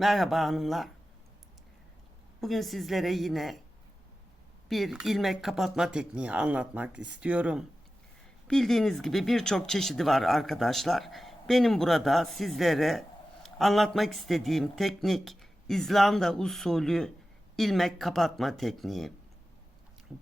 Merhaba hanımlar. Bugün sizlere yine bir ilmek kapatma tekniği anlatmak istiyorum. Bildiğiniz gibi birçok çeşidi var arkadaşlar. Benim burada sizlere anlatmak istediğim teknik İzlanda usulü ilmek kapatma tekniği.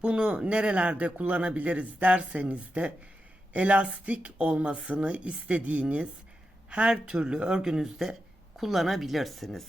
Bunu nerelerde kullanabiliriz derseniz de elastik olmasını istediğiniz her türlü örgünüzde kullanabilirsiniz.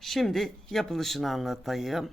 Şimdi yapılışını anlatayım.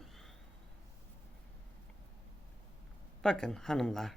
Bakın hanımlar.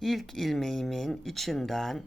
İlk ilmeğimin içinden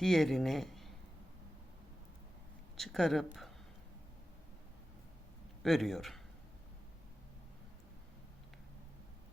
diğerini çıkarıp örüyorum.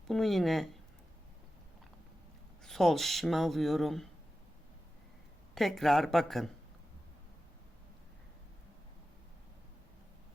Bunu yine sol şişime alıyorum. Tekrar bakın.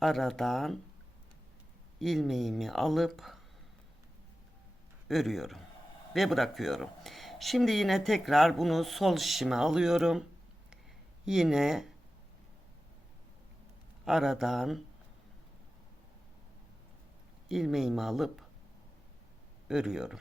Aradan ilmeğimi alıp örüyorum ve bırakıyorum. Şimdi yine tekrar bunu sol şişime alıyorum. Yine aradan ilmeğimi alıp örüyorum.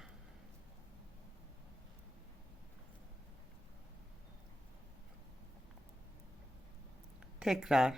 Tekrar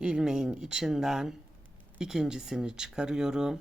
ilmeğin içinden ikincisini çıkarıyorum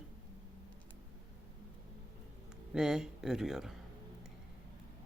ve örüyorum.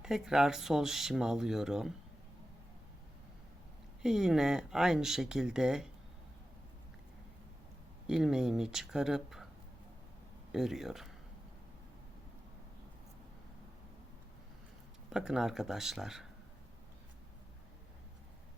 Tekrar sol şişimi alıyorum. Ve yine aynı şekilde ilmeğimi çıkarıp örüyorum. Bakın arkadaşlar.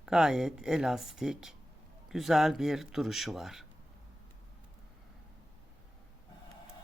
Gayet elastik, güzel bir duruşu var.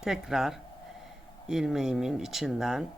Tekrar ilmeğimin içinden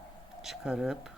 çıkarıp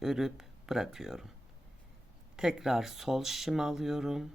örüp bırakıyorum. Tekrar sol şişimi alıyorum.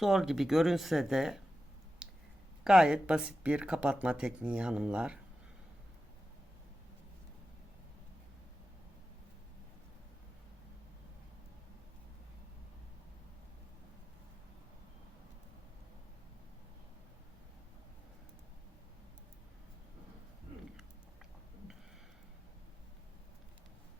Zor gibi görünse de gayet basit bir kapatma tekniği hanımlar.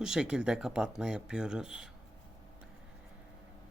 Bu şekilde kapatma yapıyoruz.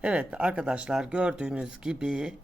Evet arkadaşlar gördüğünüz gibi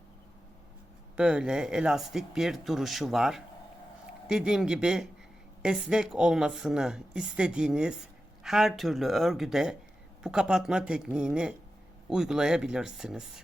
böyle elastik bir duruşu var. Dediğim gibi esnek olmasını istediğiniz her türlü örgüde bu kapatma tekniğini uygulayabilirsiniz.